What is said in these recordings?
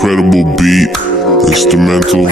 beat, instrumental,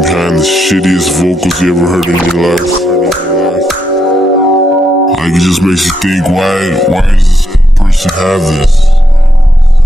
behind the shittiest vocals you ever heard in your life. Like it just makes you think, why, why does this person have this?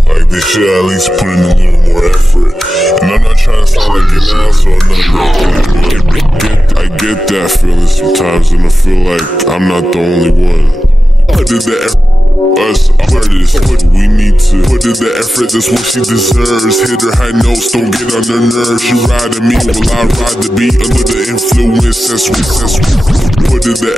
Like they should at least put in a little more effort. And I'm not trying to sound like an asshole like that, I get, that feeling sometimes, and I feel like I'm not the only one. I did effort us artists. What we need to put in the effort, that's what she deserves. Hit her high notes, don't get on her nerves. She riding me while I ride the beat under the influence. That's what, that's Put in the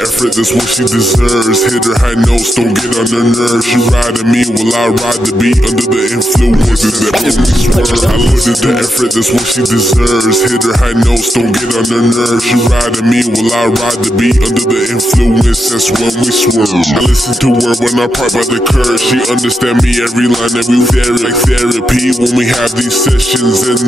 effort, that's what she deserves. Hit her high notes, don't get on her nerves. She riding me while I ride the beat under the influence. I put in the effort, that's what she deserves. Hit her high notes, don't get on her nerves. She riding me while I ride the beat under the influence. That's when we swerve. I listen to her when I part by the curve. She understand me every line we there like therapy when we have these sessions and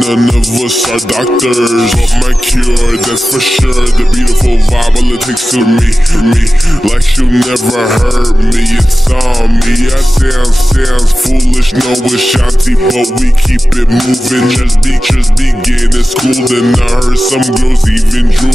none of us are doctors. But my cure, that's for sure. The beautiful vibe all it takes to me, me. Like she'll never hurt me. It's on me. I sound sounds foolish, no Ashanti, but we keep it moving. Just be just begin at school, then I heard some girls even drooling.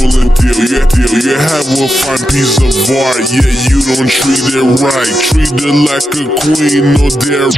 You have a fine piece of art, yeah, you don't treat it right. Treat it like a queen, no dare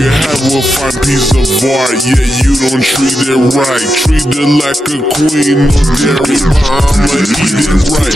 you have a fine piece of art, yeah, you don't treat it right. Treat it like a queen, no dairy, I'ma eat it right.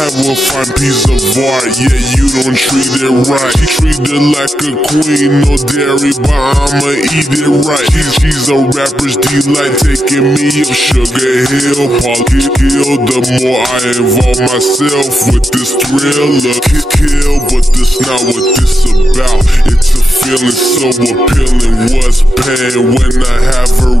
Have a fine piece of art, yeah, you don't treat it right. She treat it like a queen, no dairy, but I'ma eat it right. She, she's a rapper's delight, taking me up Sugar Hill, Paul Kill. The more I involve myself with this thriller, kill, but this not what this about. It's a feeling so appealing. What's pain when I have her?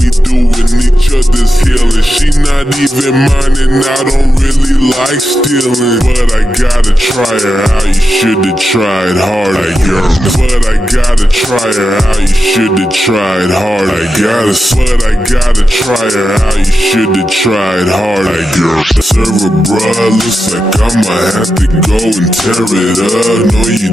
We doing each other's healing. She not even mine, and I don't really like stealing. But I gotta try her out. You should've tried harder, girl. But I gotta try her out. You should've tried harder. I gotta, but I gotta try her out. You should've tried hard, harder, girl. Server, bruh, looks like I'ma have to go and tear it up. Know you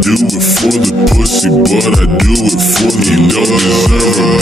do it for the pussy, but I do it for the love.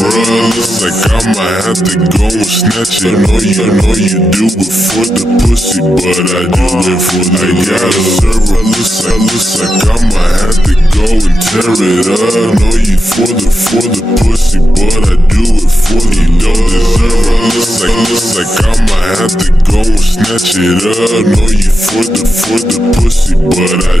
Bruh, looks like I'ma have to go and snatch it. Know you, I know you do it for the pussy, but I do it for the I got a server, looks like, looks like I'ma have to go and tear it up. I Know you for the, for the pussy, but I do it for the don't deserve. Looks like, looks like I'ma have to go and snatch it up. I Know you for the, for the pussy, but I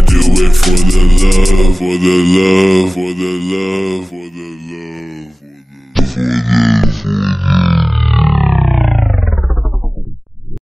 do it for the love, for the love, for the love, for the love, for the, for the